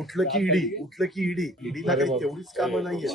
उठलं की ईडी उठलं की ईडी. ईडीला काही तेवढीच कामं नाहीये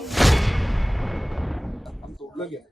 आपण तोडलं गेलं.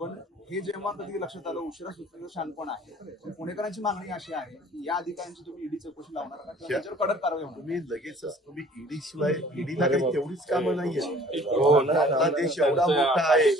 पण हे जेव्हा कधी लक्षात आलं उशिरा सुचलेलं शानपण आहे. पण पुणेकरांची मागणी अशी आहे की या अधिकाऱ्यांची तुम्ही ईडी चौकशी लावणार का? किंवा त्याच्यावर कडक कारवाई होणार. तुम्ही लगेचच तुम्ही ईडी शिवाय ईडीला काही तेवढीच कामं नाहीये हो ना. आपला देश एवढा मोठा आहे.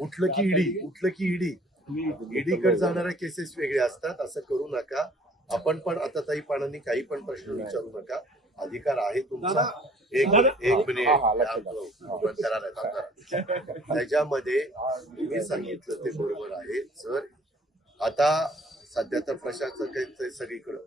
उठलं की ईडी उठलं की ईडी. ईडीकडे जाणाऱ्या केसेस वेगळ्या असतात. असं करू नका. आपण पण आता ताई पाणांनी काही पण प्रश्न विचारू नका. अधिकार आहे तुमचा. एक एक मिनिट. त्याच्यामध्ये तुम्ही सांगितलं ते बरोबर आहे. जर आता सध्या तर प्रशासक आहे ते सगळीकडं.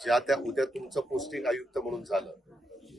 ज्या त्या उद्या तुमचं पोस्टिंग आयुक्त म्हणून झालं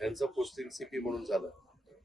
यांचं पोस्टिंग सीपी म्हणून झालं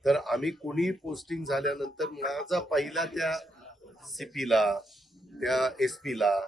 तर आम्ही कुणी पोस्टिंग झाल्यानंतर माझा पहिला त्या सीपीला त्या एस ला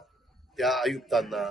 त्या आयुक्तांना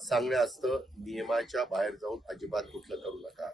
सांगणं असतं नियमाच्या बाहेर जाऊन अजिबात कुठलं करू नका.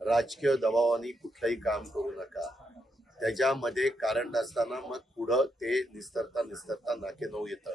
राजकीय दबावाने कुठलंही काम करू नका. त्याच्यामध्ये कारण नसताना मग पुढं ते निस्तरता निस्तरता नाके नऊ येतं.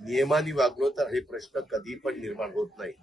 नियमाने वागलो तर हे प्रश्न कधी पण निर्माण होत नाही.